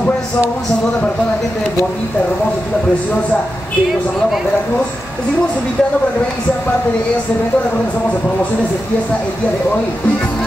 Un saludo para toda la gente bonita, hermosa, chula, preciosa que nos saludamos en Veracruz. Los seguimos invitando para que vengan y sean parte de este evento. Recuerden que estamos de promociones de fiesta el día de hoy.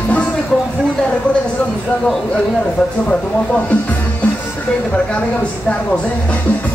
No se me confunda, recuerden que estamos buscando alguna refacción para tu moto. Vente para acá, venga a visitarnos, ¿eh?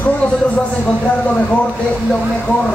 Con nosotros vas a encontrar lo mejor de lo mejor.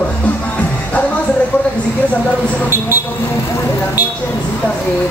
Recuerda que si quieres andar usando tu moto en la noche, necesitas, eh,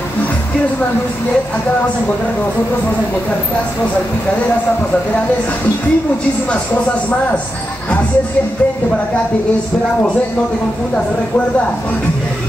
tienes una luz LED, acá la vas a encontrar con nosotros, vas a encontrar cascos, salpicaderas, tapas laterales y muchísimas cosas más. Así es que vente para acá, te esperamos, ¿eh? No te confundas, recuerda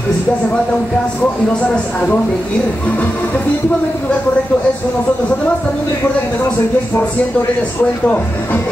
que si te hace falta un casco y no sabes a dónde ir, nosotros. Además, también recuerda que tenemos el 10% de descuento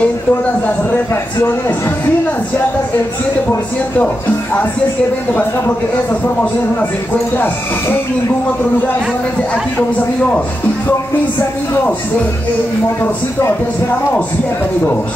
en todas las refacciones y en las llantas el 7%. Así es que vente para acá porque estas promociones no las encuentras en ningún otro lugar, solamente aquí con mis amigos, con mis amigos de El Motorcito. Te esperamos, bienvenidos.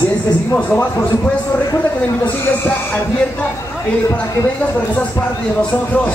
Así es que seguimos con por supuesto. Recuerda que la invitación está abierta eh, para que vengas, para que seas parte de nosotros.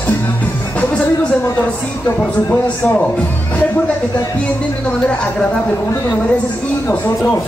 Con mis amigos del motorcito, por supuesto. Recuerda que te atienden de una manera agradable, como tú te lo mereces, y nosotros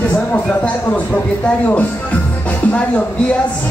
te sabemos tratar con los propietarios. Mario Díaz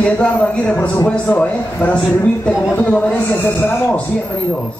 y Eduardo Aguirre, por supuesto, ¿eh? para servirte como tú lo mereces. Te esperamos. Bienvenidos.